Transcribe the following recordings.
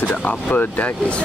to the upper deck is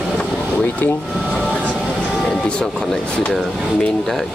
waiting. And this one connects to the main deck.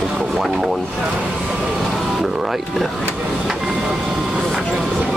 We've got one more on the right.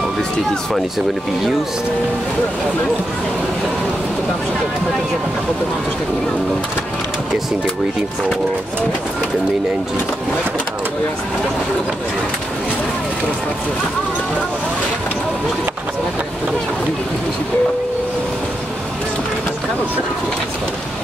Obviously this one isn't going to be used. Mm, guessing they're waiting for the main engine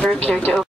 Very clear to open.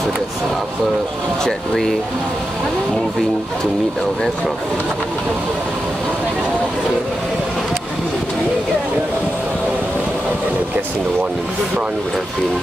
So that's the upper jetway moving to meet our aircraft. And I'm guessing the one in front would have been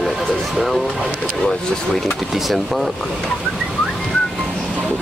connected well. The one's just waiting to disembark.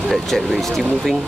That jetway is still moving.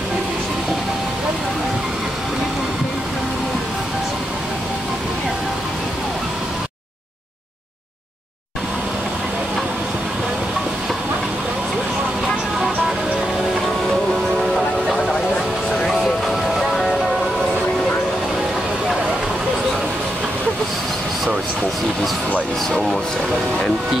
So as you can see this flight is almost empty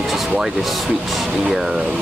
which is why they switched the um,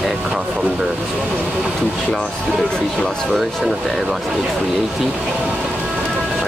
aircraft from the 2 class to the 3 class version of the Airbus A380.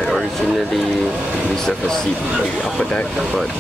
I originally reserved a seat on the upper deck but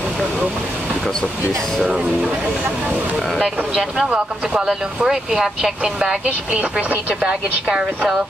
because of this um, uh, Ladies and gentlemen, welcome to Kuala Lumpur. If you have checked in baggage, please proceed to baggage carousel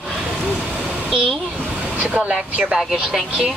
E to collect your baggage. Thank you.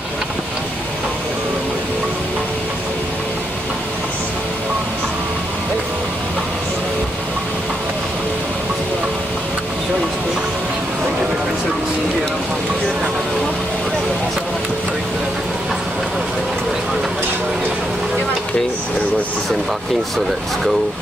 Okay, everyone's disembarking, so let's go.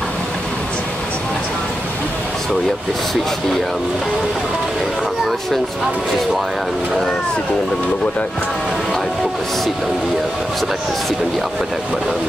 So yep, they switched the um, aircraft versions, which is why I'm uh, sitting on the lower deck. I booked a seat on the, uh, selected seat on the upper deck, but um,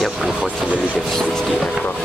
yep, unfortunately they've switched the aircraft.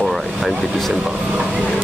Alright, time to disembark.